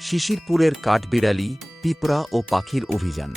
শিশিরপুরের কাঠবিড়ালি, পিঁপড়া ও পাখির অভিযান।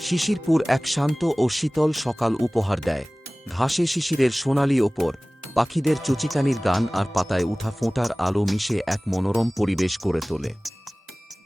শিশিরপুর এক শান্ত ও শীতল সকাল উপহার দেয়। ঘাসে শিশিরের সোনালি ওপর, পাখিদের চুচিকানির গান আর পাতায় উঠা ফোঁটার আলো মিশে এক মনোরম পরিবেশ করে তোলে।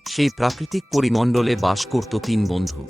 সেই প্রাকৃতিক পরিমণ্ডলে বাস করত তিন বন্ধু।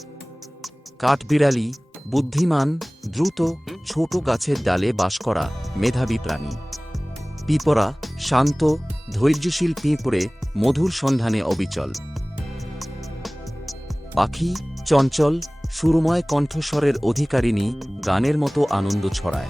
কাঠবিড়ালি, বুদ্ধিমান, দ্রুত, ছোট গাছের ডালে বাস করা মেধাবী প্রাণী। পিপরা শান্ত ধৈর্যশীল পিঁপড়ে মধুর সন্ধানে অবিচল। পাখি, চঞ্চল, সুরময় কণ্ঠস্বরের অধিকারিণী গানের মতো আনন্দ ছড়ায়।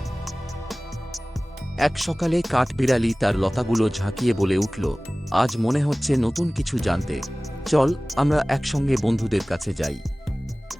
এক সকালে কাঠবিড়ালি তার লতাগুলো ঝাঁকিয়ে বলে উঠল, আজ মনে হচ্ছে নতুন কিছু জানতে। চল, আমরা একসঙ্গে বন্ধুদের কাছে যাই।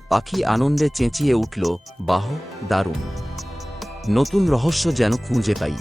পাখি আনন্দে চেঁচিয়ে উঠল, বাহ, দারুণ। নতুন রহস্য যেন খুঁজে পাই।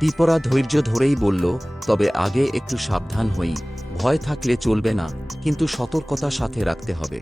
পিপরা ধৈর্য ধরেই বলল তবে আগে একটু সাবধান হই, ভয় থাকলে চলবে না, কিন্তু সতর্কতা সাথে রাখতে হবে।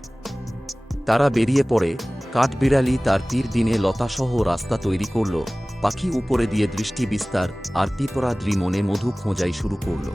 তারা বেরিয়ে পড়ে, কাঠবিড়ালি তার তীর দিনে লতাসহ রাস্তা তৈরি করল, পাখি উপরে দিয়ে দৃষ্টি বিস্তার, আর পিপরা দ্রিমনে মধু খোঁজাই শুরু করল।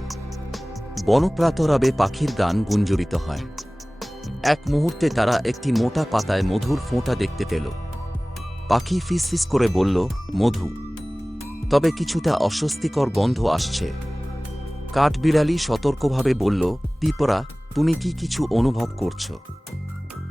বনপ্রাতরাবে পাখির গান গুঞ্জরিত হয়। এক মুহূর্তে তারা একটি মোটা পাতায় মধুর ফোঁটা দেখতে পেল। পাখি ফিস ফিস করে বলল, মধু। তবে কিছুটা অস্বস্তিকর গন্ধ আসছে। কাঠবিড়ালি সতর্কভাবে বলল, পিপরা, তুমি কি কিছু অনুভব করছ?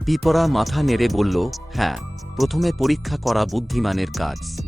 পিপরা মাথা নেড়ে বলল হ্যাঁ প্রথমে পরীক্ষা করা বুদ্ধিমানের কাজ।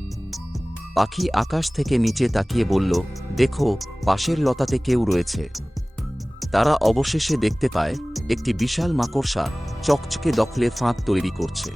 পাখি আকাশ থেকে নিচে তাকিয়ে বলল, দেখো, পাশের লতাতে কেউ রয়েছে। তারা অবশেষে দেখতে পায়, একটি বিশাল মাকড়সা চকচকে দখলে ফাঁদ তৈরি করছে।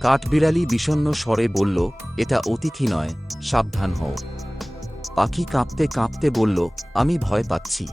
কাঠবিড়ালি বিষণ্ণ স্বরে বলল, এটা অতিথি নয়, সাবধান হও। পাখি কাঁপতে কাঁপতে বলল, আমি ভয় পাচ্ছি।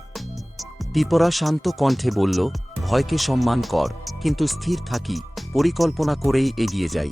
পিপরা শান্ত কণ্ঠে বলল, ভয়কে সম্মান কর, কিন্তু স্থির থাকি, পরিকল্পনা করেই এগিয়ে যাই।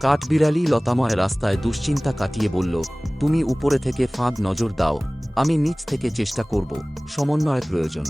কাঠবিড়ালি লতাময় রাস্তায় দুশ্চিন্তা কাটিয়ে বলল, তুমি উপরে থেকে ফাঁদ নজর দাও, আমি নিচ থেকে চেষ্টা করব, সমন্বয় প্রয়োজন।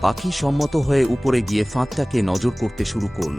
পাখি সম্মত হয়ে উপরে গিয়ে ফাঁদটাকে নজর করতে শুরু করল।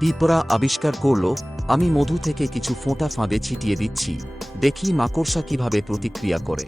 পিপরা আবিষ্কার করল, আমি মধু থেকে কিছু ফোঁটা ফাঁদে ছিটিয়ে দিচ্ছি। দেখি মাকড়সা কীভাবে প্রতিক্রিয়া করে।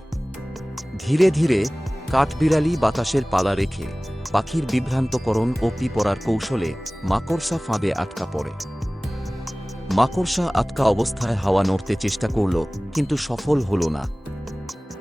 ধীরে ধীরে, কাঠবিড়ালি বাতাসের পালা রেখে, পাখির বিভ্রান্তকরণ ও পিপড়ার কৌশলে মাকড়সা ফাঁদে আটকা পড়ে। মাকড়সা আটকা অবস্থায় হাওয়া নড়তে চেষ্টা করল, কিন্তু সফল হল না।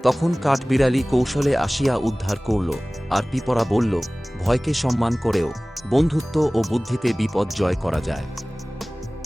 তখন কাঠবিড়ালি কৌশলে আসিয়া উদ্ধার করল, আর পিপরা বলল, ভয়কে সম্মান করেও, বন্ধুত্ব ও বুদ্ধিতে বিপদ জয় করা যায়।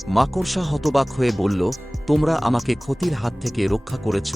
মাকড়সা হতবাক হয়ে বলল তোমরা আমাকে ক্ষতির হাত থেকে রক্ষা করেছ,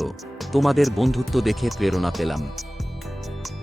তোমাদের বন্ধুত্ব দেখে প্রেরণা পেলাম।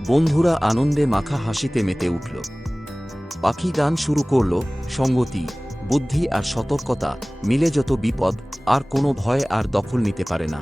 বন্ধুরা আনন্দে মাখা হাসিতে মেতে উঠল। পাখি গান শুরু করল, সঙ্গতি, বুদ্ধি আর সতর্কতা, মিলে যত বিপদ, আর কোনো ভয় আর দখল নিতে পারে না।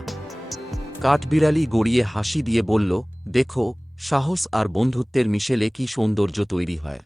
কাঠবিড়ালি গড়িয়ে হাসি দিয়ে বলল, দেখো, সাহস আর বন্ধুত্বের মিশেলে কি সৌন্দর্য তৈরি হয়।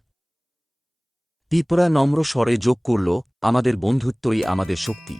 পিপরা নম্র স্বরে যোগ করল, আমাদের বন্ধুত্বই আমাদের শক্তি।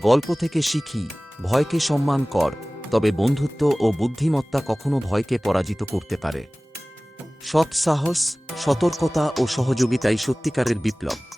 গল্প থেকে শিখি, ভয়কে সম্মান কর, তবে বন্ধুত্ব ও বুদ্ধিমত্তা কখনো ভয়কে পরাজিত করতে পারে। সৎ সাহস সতর্কতা ও সহযোগিতাই সত্যিকারের বিপ্লব।